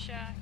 shack.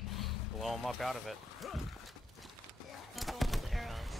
Blow him up out of it. Not the one with the arrows.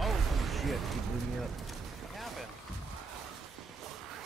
Oh shit, he blew me up. What happened?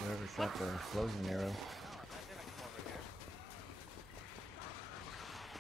Whoever shot the explosion arrow. That didn't come over here.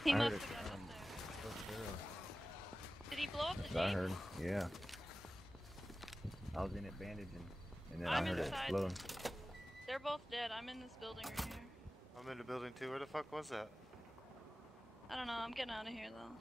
He I must have um, up there. First arrow. Did he blow up the That's I heard, yeah. I was in it bandaging, and then I'm I heard it inside. explode. They're both dead. I'm in this building right here. I'm in the building too. Where the fuck was that? I don't know. I'm getting out of here though.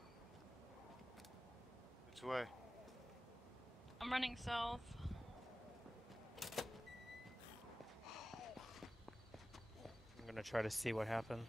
Which way? I'm running south. I'm gonna try to see what happened.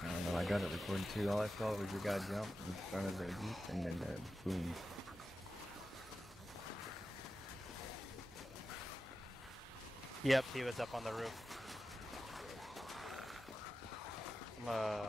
I don't know, I got it recorded too. All I saw was your guy jump in front of the jeep, and then uh, boom. Yep, he was up on the roof. I'm gonna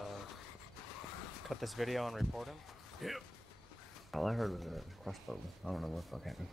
cut this video and report him. Yep. All I heard was a crossbow. I don't know what the fuck happened.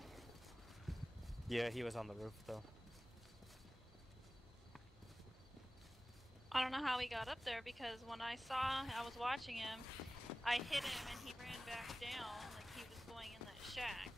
Yeah, he was on the roof though. I don't know how he got up there because when I saw, I was watching him, I hit him and he ran back down like he was going in that shack.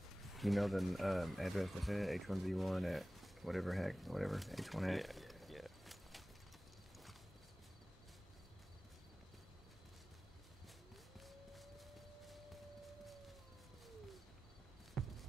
You know the um, address I said H1Z1 at whatever heck, whatever H1 Yeah, heck. yeah.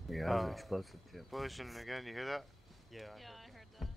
Yeah, that was Oh. an explosive chip. Explosion again. You hear that? Yeah. I Yeah, heard I heard that.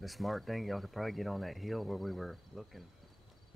The smart thing, y'all could probably get on that hill where we were looking.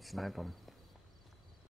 Snipe them.